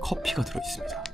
커피가 들어있습니다.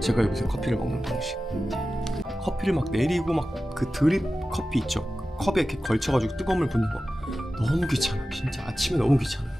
제가 요새 커피를 먹는 방식. 커피를 막 내리고 막 그 드립 커피 있죠. 컵에 이렇게 걸쳐가지고 뜨거운 물 붓는 거 너무 귀찮아. 진짜 아침에 너무 귀찮아요.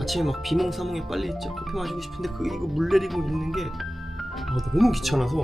아침에 막 비몽사몽에 빨리 있죠. 커피 마시고 싶은데 그 이거 물 내리고 있는 게 아, 너무 귀찮아서.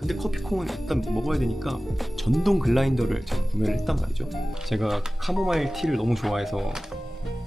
근데 커피콩은 일단 먹어야 되니까 전동 글라인더를 제가 구매를 했단 말이죠. 제가 카모마일 티를 너무 좋아해서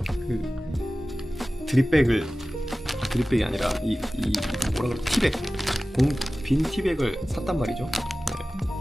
그 드립백을 아, 드립백이 아니라 이, 이 뭐라 그래 티백 공, 빈 티백을 샀단 말이죠. 네.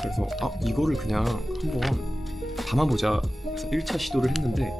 그래서 아 이거를 그냥 한번 담아보자. 그래서 1차 시도를 했는데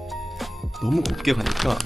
너무 곱게 가니까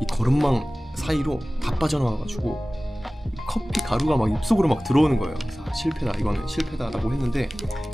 이 거름망 사이로 다 빠져나와가지고 커피 가루가 막 입속으로 막 들어오는 거예요. 그래서 아, 실패다 이거는 실패다라고 했는데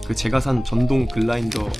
그 제가 산 전동 글라인더에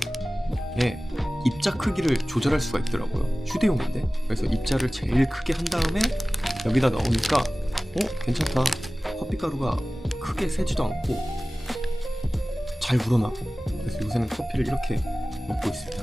입자 크기를 조절할 수가 있더라고요. 휴대용인데 그래서 입자를 제일 크게 한 다음에 여기다 넣으니까 어 괜찮다. 커피 가루가 크게 새지도 않고 잘 우러나고 그래서 요새는 커피를 이렇게 먹고 있습니다.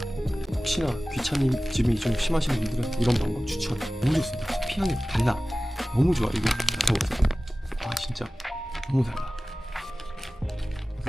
혹시나 귀차님쯤이 좀 심하신 분들은 이런 방법 추천. 너무 좋습니다. 커피 향이 달라. 너무 좋아. 이거 맡아보세요. 아 진짜 너무 달라.